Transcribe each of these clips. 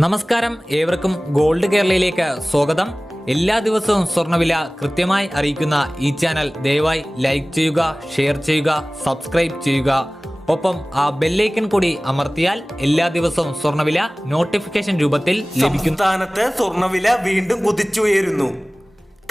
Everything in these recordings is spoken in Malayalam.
നമസ്കാരം. ഏവർക്കും ഗോൾഡ് കേരളയിലേക്ക് സ്വാഗതം. എല്ലാ ദിവസവും സ്വർണവില കൃത്യമായി അറിയിക്കുന്ന ഈ ചാനൽ ദയവായി ലൈക്ക് ചെയ്യുക ഷെയർ ചെയ്യുക സബ്സ്ക്രൈബ് ചെയ്യുക. ഒപ്പം ആ ബെല്ലേക്കൻ കൂടി അമർത്തിയാൽ എല്ലാ ദിവസവും സ്വർണവില നോട്ടിഫിക്കേഷൻ രൂപത്തിൽ ലഭിക്കും. സ്ഥാനത്ത് സ്വർണവില വീണ്ടും കുതിച്ചുയരുന്നു.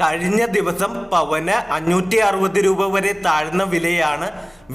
കഴിഞ്ഞ ദിവസം പവന് അഞ്ഞൂറ്റി അറുപത് രൂപ വരെ താഴ്ന്ന വിലയാണ്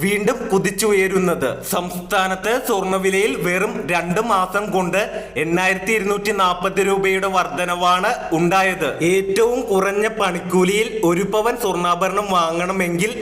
വീണ്ടും കുതിച്ചുയരുന്നത്. സംസ്ഥാനത്ത് സ്വർണവിലയിൽ വെറും രണ്ട് മാസം കൊണ്ട് എണ്ണായിരത്തി ഇരുന്നൂറ്റി നാൽപ്പത് രൂപയുടെ വർധനവാണ് ഉണ്ടായത്. ഏറ്റവും കുറഞ്ഞ പണിക്കൂലിയിൽ ഒരു പവൻ സ്വർണാഭരണം വാങ്ങണമെങ്കിൽ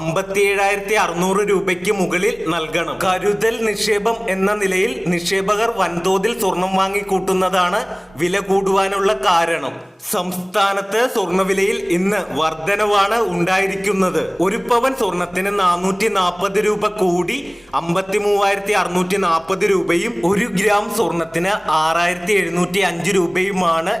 അമ്പത്തി ഏഴായിരത്തി അറുന്നൂറ് രൂപയ്ക്ക് മുകളിൽ നൽകണം. കരുതൽ നിക്ഷേപം എന്ന നിലയിൽ നിക്ഷേപകർ വൻതോതിൽ സ്വർണം വാങ്ങിക്കൂട്ടുന്നതാണ് വില കൂടുവാനുള്ള കാരണം. സംസ്ഥാനത്ത് സ്വർണവിലയിൽ ഇന്ന് വർധനവാണ് ഉണ്ടായിരിക്കുന്നത്. ഒരു പവൻ സ്വർണത്തിന് നാനൂറ്റി നാൽപ്പത് രൂപ കൂടി അമ്പത്തി മൂവായിരത്തി അറുന്നൂറ്റി നാൽപ്പത് രൂപയും ഒരു ഗ്രാം സ്വർണത്തിന് ആറായിരത്തി എഴുന്നൂറ്റി അഞ്ച് രൂപയുമാണ്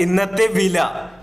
ഇന്നത്തെ വില.